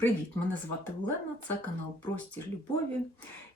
Привіт! Мене звати Олена, це канал Простір Любові.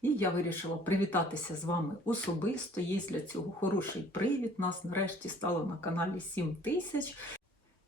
І я вирішила привітатися з вами особисто. Є для цього хороший привід. Нас нарешті стало на каналі 7 тисяч.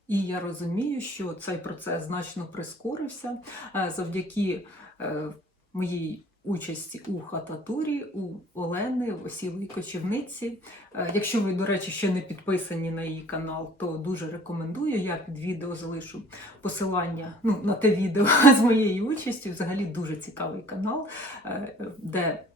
І я розумію, що цей процес значно прискорився е, завдяки е, моїй участі у хататурі, у Олени, в осілій кочівниці. Е, Якщо ви, до речі, ще не підписані на її канал, то дуже рекомендую. Я під відео залишу посилання ну, на те відео з моєю участю. Взагалі дуже цікавий канал, е, де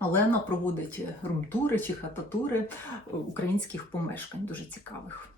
Олена проводить румтури чи хататури українських помешкань, дуже цікавих.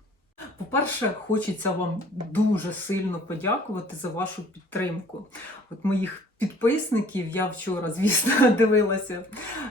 По-перше, хочеться вам дуже сильно подякувати за вашу підтримку. От моїх підписників я вчора, звісно, дивилася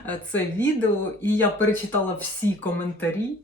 е, це відео, і я перечитала всі коментарі.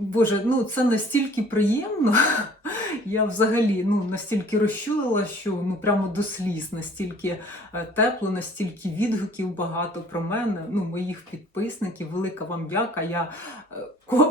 Боже, ну це настільки приємно. Я взагалі ну, настільки розчулила, що ну прямо до сліз, настільки е, тепло, настільки відгуків багато про мене, ну, моїх підписників. Велика вам дяка. Я е,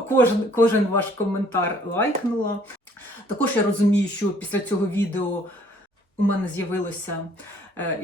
кожен, кожен ваш коментар лайкнула. Також я розумію, що після цього відео у мене з'явилося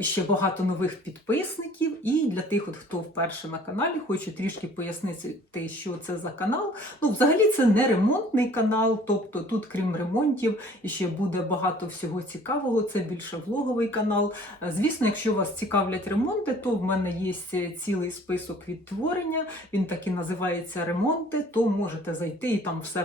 ще багато нових підписників. І для тих, от, хто вперше на каналі, хочу трішки пояснити, що це за канал. Ну, взагалі, це не ремонтний канал, тобто тут, крім ремонтів, ще буде багато всього цікавого. Це більше влоговий канал. Е, Звісно, якщо вас цікавлять ремонти, то в мене є цілий список відтворення. Він так і називається ремонти. То можете зайти і там все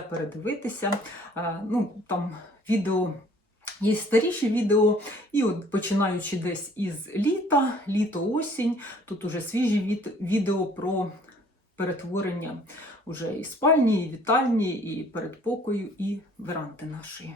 передивитися. Е, Ну, там відео. Є старіші відео, і от починаючи десь із літа, літо-осінь, тут уже свіжі від- відео про перетворення уже і спальні, і вітальні, і передпокою, і веранди нашої.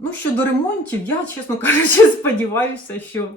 Ну, щодо ремонтів, я, чесно кажучи, сподіваюся, що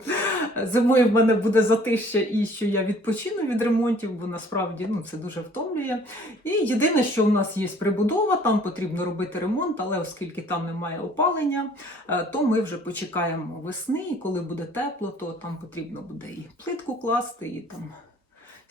зимою в мене буде затища і що я відпочину від ремонтів, бо насправді ну, це дуже втомлює. І єдине, що у нас є прибудова, там потрібно робити ремонт, але оскільки там немає опалення, е, то ми вже почекаємо весни, і коли буде тепло, то там потрібно буде і плитку класти, і там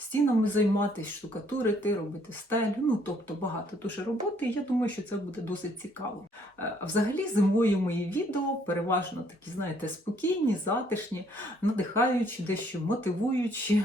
стінами займатися, штукатурити, робити стелю. Ну, тобто багато дуже роботи, і я думаю, що це буде досить цікаво. Е, взагалі зимою мої відео переважно такі, знаєте, спокійні, затишні, надихаючі, дещо мотивуючі.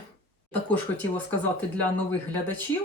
Також хотіла сказати для нових глядачів,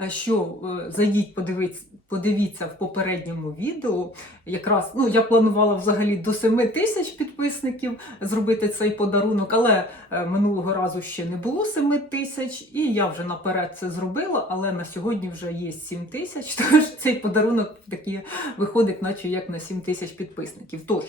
е, що е, зайдіть, подивіться, подивіться в попередньому відео. Якраз ну я планувала взагалі до 7 тисяч підписників зробити цей подарунок, але е, минулого разу ще не було 7 тисяч, і я вже наперед це зробила. Але на сьогодні вже є 7 тисяч. Тож цей подарунок такий виходить, наче як на 7 тисяч підписників. Тож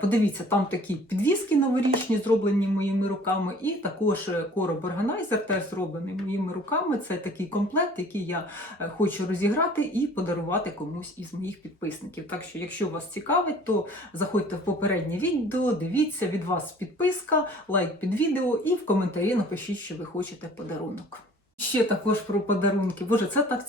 подивіться, там такі підвіски новорічні, зроблені моїми руками, і також короб органайзер теж зроблений моїми руками. Це такий комплект, який я е, хочу розіграти і подарувати комусь із моїх підписників. Так що, якщо вас цікавить, то заходьте в попереднє відео, дивіться від вас підписка, лайк під відео і в коментарі напишіть, що ви хочете подарунок. Ще також про подарунки. Боже, це так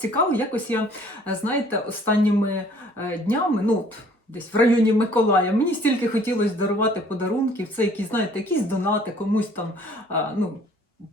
цікаво. Якось я, е, знаєте, останніми е, днями, ну десь в районі Миколая, мені стільки хотілося дарувати подарунків. Це якісь, знаєте, якісь донати, комусь там, ну,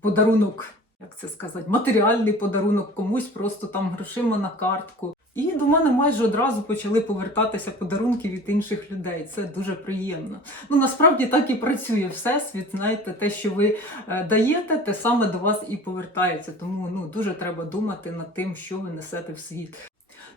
подарунок, як це сказати, матеріальний подарунок, комусь просто там грошима на картку. І до мене майже одразу почали повертатися подарунки від інших людей. Це дуже приємно. Ну насправді так і працює всесвіт. Знаєте, те, що ви е, даєте, те саме до вас і повертається. Тому ну дуже треба думати над тим, що ви несете в світ.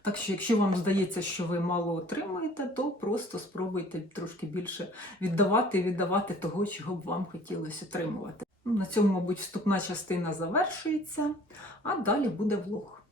Так що, якщо вам здається, що ви мало отримуєте, то просто спробуйте трошки більше віддавати і віддавати того, чого б вам хотілося отримувати. Ну, На цьому, мабуть, вступна частина завершується, а далі буде влог.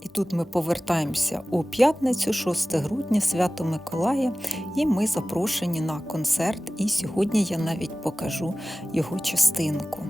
І тут ми повертаємося у п'ятницю, 6 грудня, свято Миколая, і ми запрошені на концерт. І сьогодні я навіть покажу його частинку.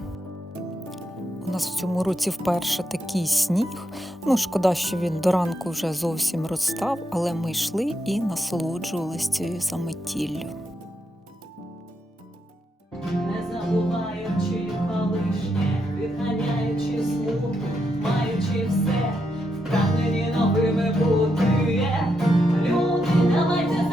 У нас в цьому році вперше такий сніг. Ну, шкода, що він до ранку вже зовсім розстав, але ми йшли і насолоджувалися цією заметіллю.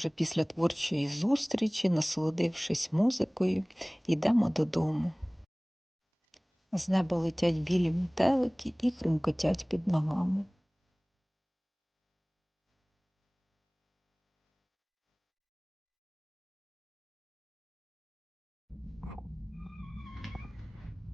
Вже після творчої зустрічі, насолодившись музикою, йдемо додому. З неба летять білі метелики і хрумкотять під ногами.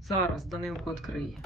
Зараз Данилко відкриє.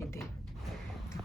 Іди.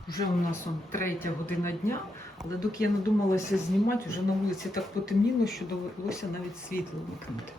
Вже у нас он третя година дня, але доки я надумалася знімати, вже на вулиці так потемніло, що довелося навіть світло вимкнути.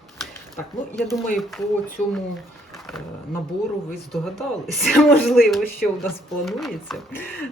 Так, ну я думаю, по цьому е, набору ви здогадалися, можливо, що в нас планується.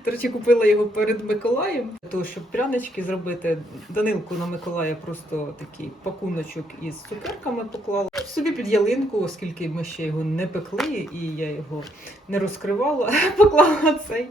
До речі, купила його перед Миколаєм, для того, щоб прянички зробити. Данилку на Миколая просто такий пакуночок із цукерками поклала. Собі під ялинку, оскільки ми ще його не пекли, і я його не розкривала, поклала цей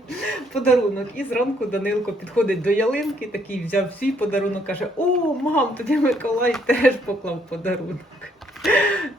подарунок. І зранку Данилко підходить до ялинки, такий взяв свій подарунок, каже: О, мам, тоді Миколай теж поклав подарунок.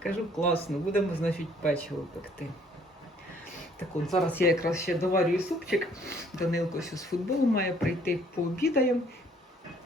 Кажу, класно, будемо, значить, печиво пекти. Так от, зараз я якраз ще доварюю супчик. Данилко ось з футболу має прийти пообідає.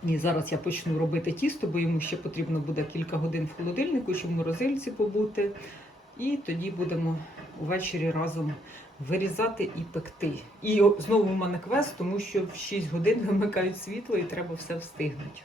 І зараз я почну робити тісто, бо йому ще потрібно буде кілька годин в холодильнику, щоб в морозильці побути. І тоді будемо увечері разом вирізати і пекти. І знову в мене квест, тому що в 6 годин вимикають світло і треба все встигнути.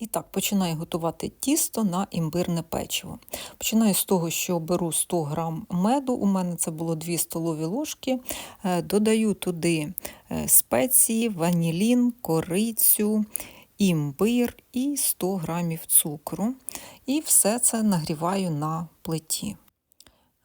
І так, починаю готувати тісто на імбирне печиво. Починаю з того, що беру 100 грам меду, у мене це було 2 столові ложки. Е, Додаю туди е, спеції, ванілін, корицю, імбир і 100 грамів цукру. І все це нагріваю на плиті.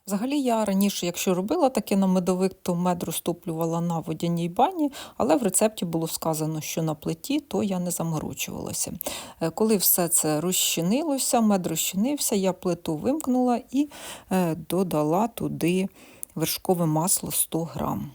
Взагалі, я раніше, якщо робила таке на медовик, то мед розтоплювала на водяній бані, але в рецепті було сказано, що на плиті, то я не заморочувалася. Е, Коли все це розчинилося, мед розчинився, я плиту вимкнула і е, додала туди вершкове масло 100 грам.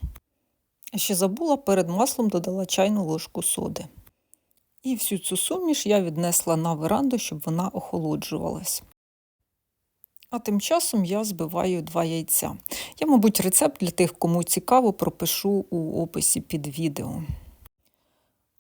Ще забула, перед маслом додала чайну ложку соди. І всю цю суміш я віднесла на веранду, щоб вона охолоджувалась. А тим часом я збиваю два яйця. Я, мабуть, рецепт для тих, кому цікаво, пропишу у описі під відео.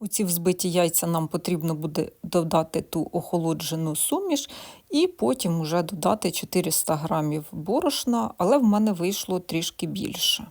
У ці взбиті яйця нам потрібно буде додати ту охолоджену суміш і потім вже додати 400 грамів борошна, але в мене вийшло трішки більше.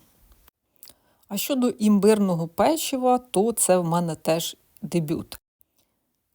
А щодо імбирного печива, то це в мене теж дебют.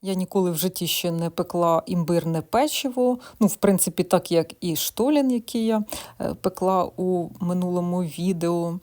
Я ніколи в житті ще не пекла імбирне печиво. Ну, в принципі, так як і штолін, який я е, пекла у минулому відео.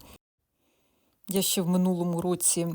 Я ще в минулому році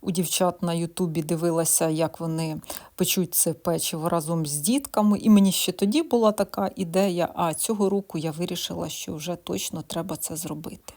у дівчат на Ютубі дивилася, як вони печуть це печиво разом з дітками. І мені ще тоді була така ідея, а цього року я вирішила, що вже точно треба це зробити.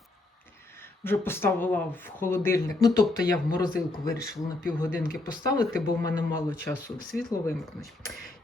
Вже поставила в холодильник. Ну, тобто я в морозилку вирішила на півгодинки поставити, бо в мене мало часу світло вимкнуть.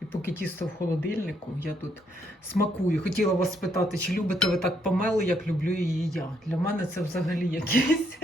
І поки тісто в холодильнику, я тут смакую. Хотіла вас спитати, чи любите ви так помелу, як люблю її я. Для мене це взагалі якийсь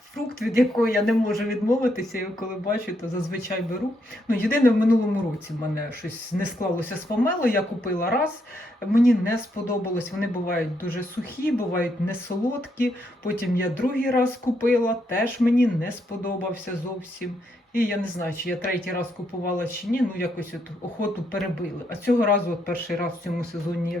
фрукт, від якого я не можу відмовитися. І коли бачу, то зазвичай беру. Ну, єдине, в минулому році в мене щось не склалося з помело. Я купила раз. Мені не сподобалось. Вони бувають дуже сухі, бувають не солодкі. Потім я другий раз купила, теж мені не сподобався зовсім. І я не знаю, чи я третій раз купувала чи ні, ну якось от охоту перебили. А цього разу, от перший раз в цьому сезоні я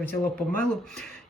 взяла помело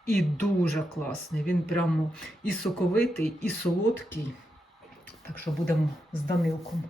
і дуже класний. Він прямо і соковитий, і солодкий. Так що будемо з Данилком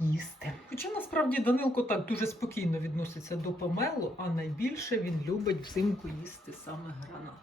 їсти. Хоча насправді Данилко так дуже спокійно відноситься до помелу, а найбільше він любить взимку їсти саме гранат.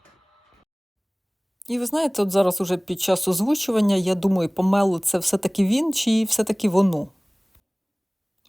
І ви знаєте, от зараз уже під час озвучування я думаю, помелу це все-таки він чи все-таки воно?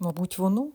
Мабуть, воно.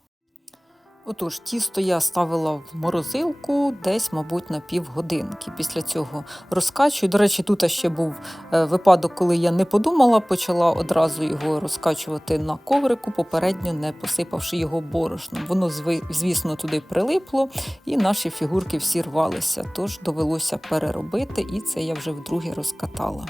Отож, тісто я ставила в морозилку десь, мабуть, на півгодинки. Після цього розкачую. До речі, тут ще був е, випадок, коли я не подумала, почала одразу його розкачувати на коврику, попередньо не посипавши його борошном. Воно, звісно, туди прилипло, і наші фігурки всі рвалися. Тож довелося переробити, і це я вже вдруге розкатала.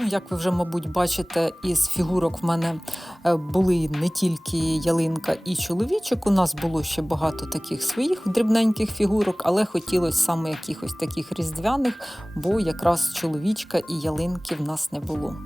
Ну, як ви вже, мабуть, бачите, із фігурок в мене е, були не тільки ялинка і чоловічок. У нас було ще багато таких своїх дрібненьких фігурок, але хотілося саме якихось таких різдвяних, бо якраз чоловічка і ялинки в нас не було.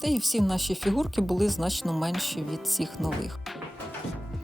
Та і всі наші фігурки були значно менші від цих нових.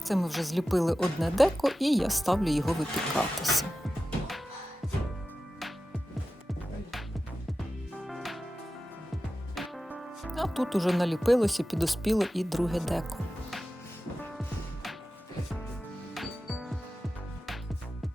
Це ми вже зліпили одне деко, і я ставлю його випікатися. А тут уже наліпилося, підоспіло і друге деко.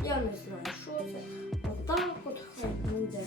Я не знаю, що це. Отак от хай буде.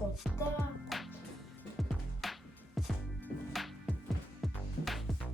Отак.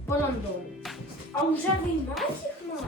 По рандому. А вже виймати їх мав?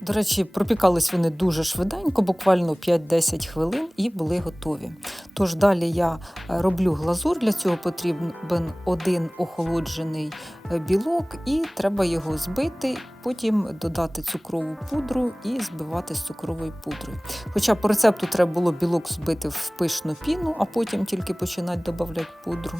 До речі, пропікались вони дуже швиденько, буквально 5-10 хвилин, і були готові. Тож далі я е, роблю глазур. Для цього потрібен один охолоджений е, білок, і треба його збити, потім додати цукрову пудру і збивати з цукровою пудрою. Хоча по рецепту треба було білок збити в пишну піну, а потім тільки починати додавати пудру.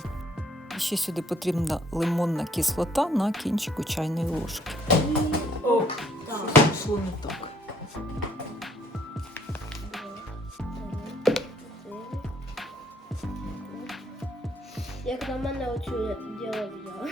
І ще сюди потрібна лимонна кислота на кінчику чайної ложки. О, так. Як на мене оцю я ділав я.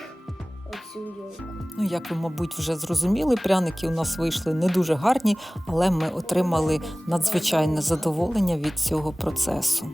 Оцю йолку. Ну, як ви, мабуть, вже зрозуміли, пряники у нас вийшли не дуже гарні, але ми отримали надзвичайне задоволення від цього процесу.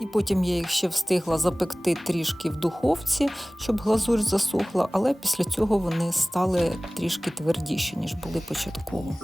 І потім я їх ще встигла запекти трішки в духовці, щоб глазурь засохла, але після цього вони стали трішки твердіші, ніж були початково.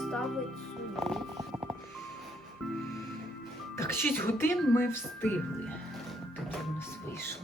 Так, 6 годин ми встигли. Таке в нас вийшло.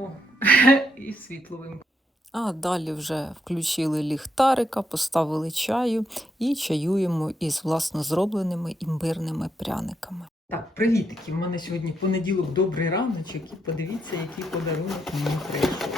О, і світло вимкнуло. А далі вже включили ліхтарика, поставили чаю і чаюємо із власно зробленими імбирними пряниками. Так, привітики. У мене сьогодні понеділок, добрий раночок. І подивіться, який подарунок мені прийшов.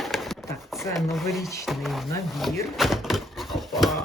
Так, це новорічний набір. Опа.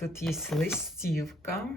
Тут є листівка.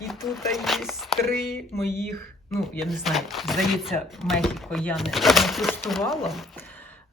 І тут є три моїх. Ну, я не знаю, здається, Мехіко я не, не куштувала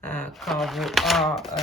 е, каву, а е,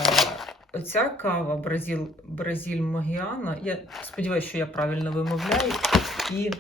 оця кава Бразил, Бразиль Могіана, я сподіваюся, що я правильно вимовляю. І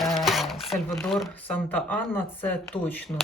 е, Сальвадор Санта Анна це точно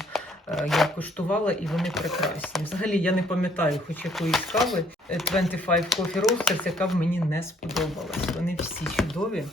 е, я куштувала і вони прекрасні. Взагалі я не пам'ятаю хоч якоїсь кави. е, 25 Coffee Roasters, яка б мені не сподобалась. Вони всі чудові.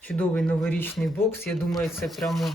Чудовий новорічний бокс. Я думаю, це прямо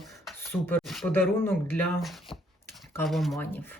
супер подарунок для кавоманів.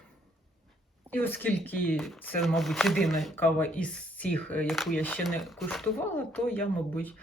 І оскільки це, мабуть, єдина кава із цих, е, яку я ще не куштувала, то я, мабуть,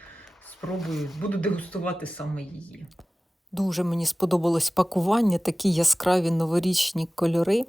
спробую, буду дегустувати саме її. Дуже мені сподобалось пакування, такі яскраві новорічні кольори.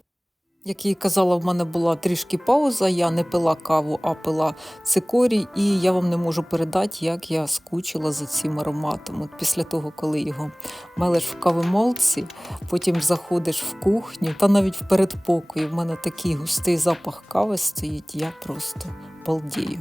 Як я казала, в мене була трішки пауза, я не пила каву, а пила цикорій, і я вам не можу передати, як я скучила за цим ароматом. От після того, коли його мелиш в кавомолці, потім заходиш в кухню та навіть в передпокої. В мене такий густий запах кави стоїть, я просто балдію.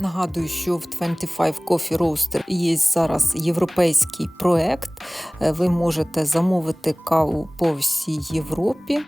Нагадую, що в 25 Coffee Roaster є зараз європейський проект. Е, Ви можете замовити каву по всій Європі.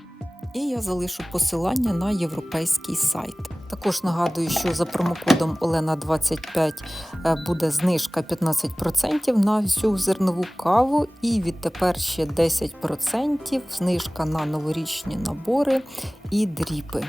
І я залишу посилання на європейський сайт. Також нагадую, що за промокодом Олена25 е, буде знижка 15% на всю зернову каву, і відтепер ще 10% знижка на новорічні набори і дріпи.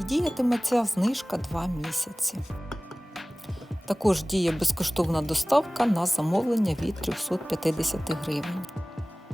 І діятиме ця знижка 2 місяці. Також діє безкоштовна доставка на замовлення від 350 гривень.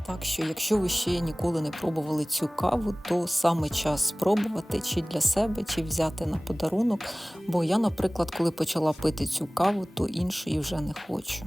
Так що, якщо ви ще ніколи не пробували цю каву, то саме час спробувати чи для себе, чи взяти на подарунок. Бо я, наприклад, коли почала пити цю каву, то іншої вже не хочу.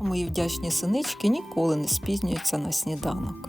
Мої вдячні синички ніколи не спізнюються на сніданок.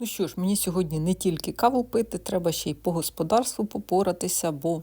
Ну що ж, мені сьогодні не тільки каву пити, треба ще й по господарству попоратися, бо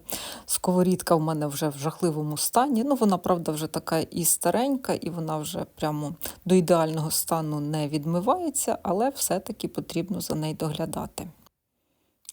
сковорідка в мене вже в жахливому стані. Ну, вона, правда, вже така і старенька, і вона вже прямо до ідеального стану не відмивається, але все-таки потрібно за нею доглядати.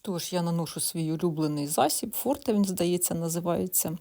Тож я наношу свій улюблений засіб, форте він, здається, називається,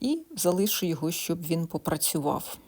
і залишу його, щоб він попрацював.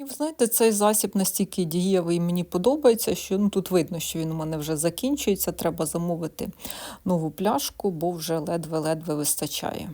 І ви знаєте, цей засіб настільки дієвий мені подобається, що ну, тут видно, що він у мене вже закінчується. Треба замовити нову пляшку, бо вже ледве-ледве вистачає.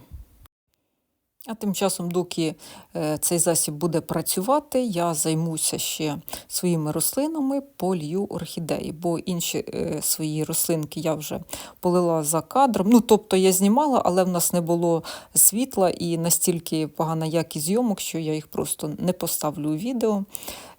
А тим часом, доки е, цей засіб буде працювати, я займуся ще своїми рослинами, полью орхідеї, бо інші е, свої рослинки я вже полила за кадром. Ну, тобто я знімала, але в нас не було світла і настільки погана якість зйомок, що я їх просто не поставлю у відео.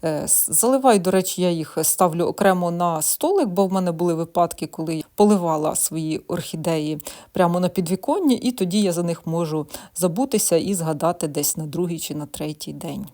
Е, Заливаю, до речі, я їх ставлю окремо на столик, бо в мене були випадки, коли поливала свої орхідеї прямо на підвіконні, і тоді я за них можу забутися і згадати десь на другий чи на третій день.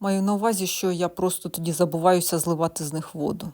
Маю на увазі, що я просто тоді забуваюся зливати з них воду.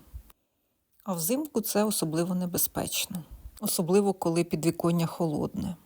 А взимку це особливо небезпечно, особливо коли підвіконня холодне.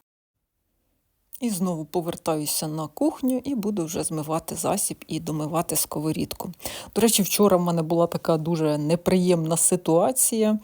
І знову повертаюся на кухню і буду вже змивати засіб і домивати сковорідку. До речі, вчора в мене була така дуже неприємна ситуація,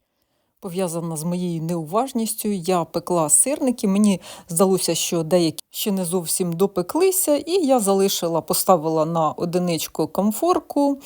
пов'язана з моєю неуважністю. Я пекла сирники. Мені здалося, що деякі ще не зовсім допеклися, і я залишила, поставила на одиничку комфорку.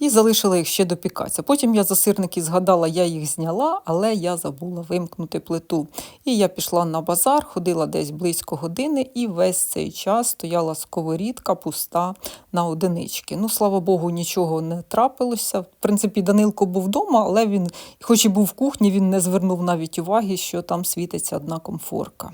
І залишила їх ще допікатися. Потім я за сирники згадала, я їх зняла, але я забула вимкнути плиту. І я пішла на базар, ходила десь близько години, і весь цей час стояла сковорідка пуста на одинички. Ну, слава Богу, нічого не трапилося. В принципі, Данилко був вдома, але він, хоч і був в кухні, він не звернув навіть уваги, що там світиться одна комфорка.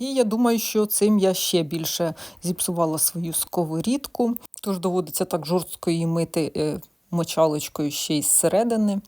І я думаю, що цим я ще більше зіпсувала свою сковорідку, тож доводиться так жорстко її мити е, мочалочкою ще й зсередини.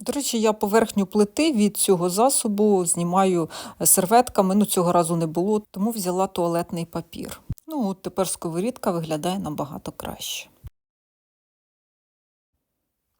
До речі, я поверхню плити від цього засобу знімаю е, серветками. Ну, цього разу не було, тому взяла туалетний папір. Ну, от тепер сковорідка виглядає набагато краще.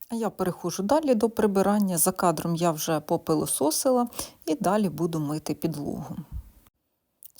А я переходжу далі до прибирання. За кадром я вже попилососила і далі буду мити підлогу.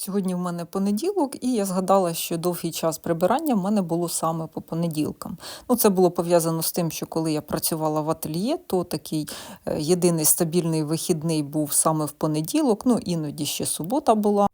Сьогодні в мене понеділок, і я згадала, що довгий час прибирання в мене було саме по понеділкам. Ну, це було пов'язано з тим, що коли я працювала в ательє, то такий е, єдиний стабільний вихідний був саме в понеділок, ну іноді ще субота була.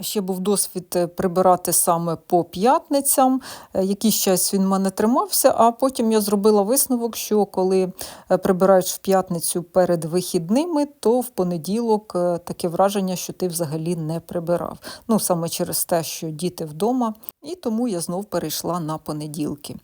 Ще був досвід е, прибирати саме по п'ятницям. Е, Якийсь час він в мене тримався, а потім я зробила висновок, що коли е, прибираєш в п'ятницю перед вихідними, то в понеділок таке враження, що ти взагалі не прибирав. Ну, саме через те, що діти вдома, і тому я знов перейшла на понеділки.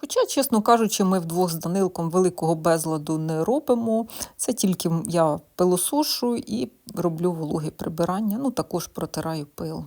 Хоча, чесно кажучи, ми вдвох з Данилком великого безладу не робимо. Це тільки я пилосошу і роблю вологе прибирання, ну також протираю пил.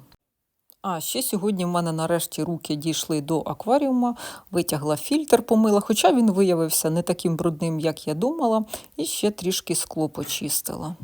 А ще сьогодні в мене нарешті руки дійшли до акваріума, витягла фільтр, помила, хоча він виявився не таким брудним, як я думала, і ще трішки скло почистила.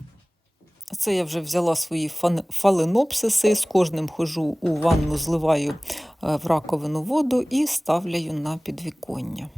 Це я вже взяла свої фаленопсиси, з кожним хожу у ванну, зливаю е, в раковину воду і ставляю на підвіконня.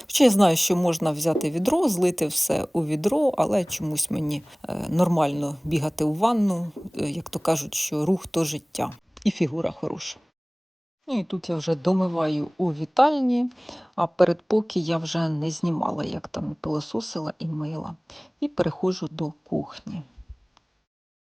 Хоча я знаю, що можна взяти відро, злити все у відро, але чомусь мені е, нормально бігати у ванну, е, як то кажуть, що рух то життя і фігура хороша. Ну і тут я вже домиваю у вітальні, а передпоки я вже не знімала, як там пилососила і мила. І переходжу до кухні.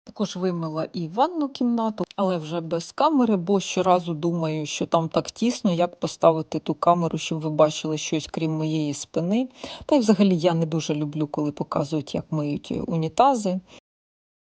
Також вимила і ванну кімнату, але вже без камери, бо щоразу думаю, що там так тісно, як поставити ту камеру, щоб ви бачили щось крім моєї спини. Та й взагалі я не дуже люблю, коли показують, як миють унітази.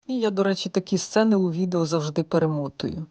І я, до речі, такі сцени у відео завжди перемотую.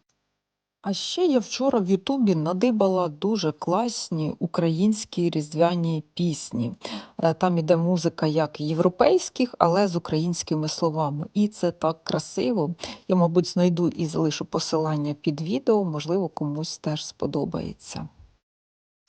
А ще я вчора в Ютубі надибала дуже класні українські різдвяні пісні. Е, Там іде музика як європейських, але з українськими словами. І це так красиво. Я, мабуть, знайду і залишу посилання під відео, можливо, комусь теж сподобається.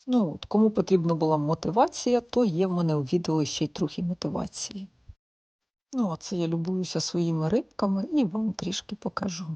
Ну, от, кому потрібна була мотивація, то є в мене у відео ще й трохи мотивації. Ну, а це я любуюся своїми рибками і вам трішки покажу.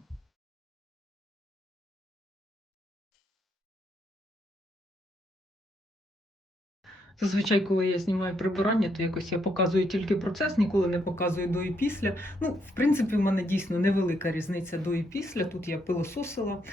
Зазвичай, коли я знімаю прибирання, то якось я показую тільки процес, ніколи не показую до і після. Ну, в принципі, в мене дійсно невелика різниця до і після. Тут я пилососила,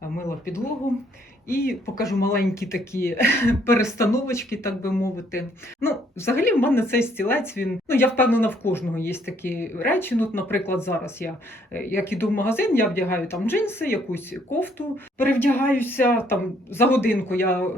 мила підлогу. І покажу маленькі такі перестановочки, так би мовити. Ну, взагалі, в мене цей стілець, він, ну я впевнена, в кожного є такі речі. Ну, наприклад, зараз я е, як іду в магазин, я вдягаю там джинси, якусь кофту, перевдягаюся там за годинку. Я е,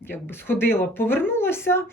якби сходила, повернулася.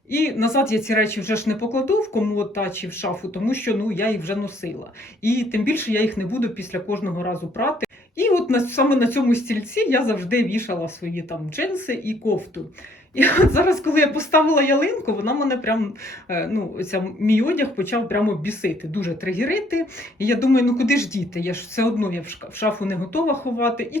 І назад я ці речі вже ж не покладу в комод та чи в шафу, тому що ну я їх вже носила. І тим більше я їх не буду після кожного разу прати. І от на саме на цьому стільці я завжди вішала свої там джинси і кофту. І от зараз, коли я поставила ялинку, вона мене прям е, ну, ця мій одяг почав прямо бісити, дуже тригерити. І я думаю, ну куди ж діти? Я ж все одно я в шафу не готова ховати. І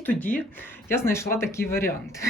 тоді я знайшла такий варіант.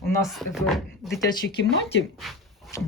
У нас в дитячій кімнаті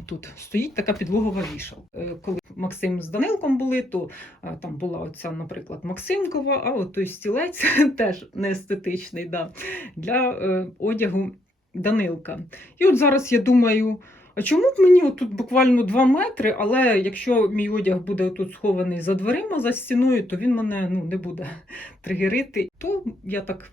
тут стоїть така підлогова вішалка. Е, Коли Максим з Данилком були, то е, там була оця, наприклад, Максимкова, а от той стілець теж не естетичний да, для е, одягу Данилка. І от зараз я думаю. А чому б мені отут буквально 2 метри, але якщо мій одяг буде тут схований за дверима, за стіною, то він мене ну, не буде тригерити. То я так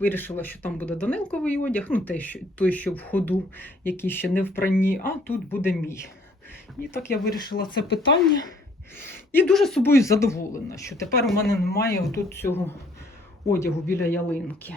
вирішила, що там буде Данилковий одяг, ну той, що, той, що в ходу, який ще не в пранні, а тут буде мій. І так я вирішила це питання. І дуже собою задоволена, що тепер у мене немає отут цього одягу біля ялинки.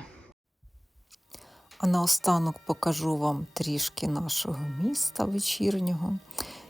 А наостанок покажу вам трішки нашого міста вечірнього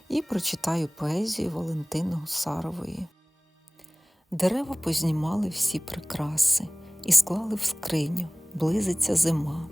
і прочитаю поезію Валентини Гусарової. Дерева познімали всі прикраси і склали в скриню, близиться зима.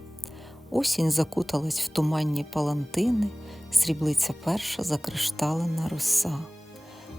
Осінь закуталась в туманні палантини, сріблиця перша закришталена роса.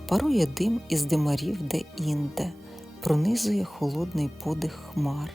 Парує дим із димарів де-інде, пронизує холодний подих хмар.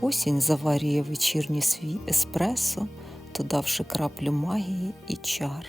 Осінь заварює вечірній свій еспресо, додавши краплю магії і чар.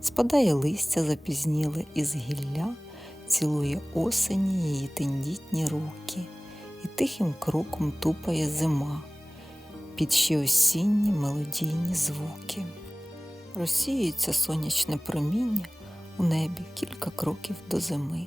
Спадає листя запізніле із гілля, цілує осені її тендітні руки, і тихим кроком тупає зима, під ще осінні мелодійні звуки. Розсіюється сонячне проміння у небі кілька кроків до зими,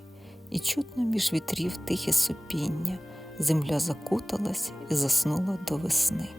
і чутно між вітрів тихе сопіння земля закуталась і заснула до весни.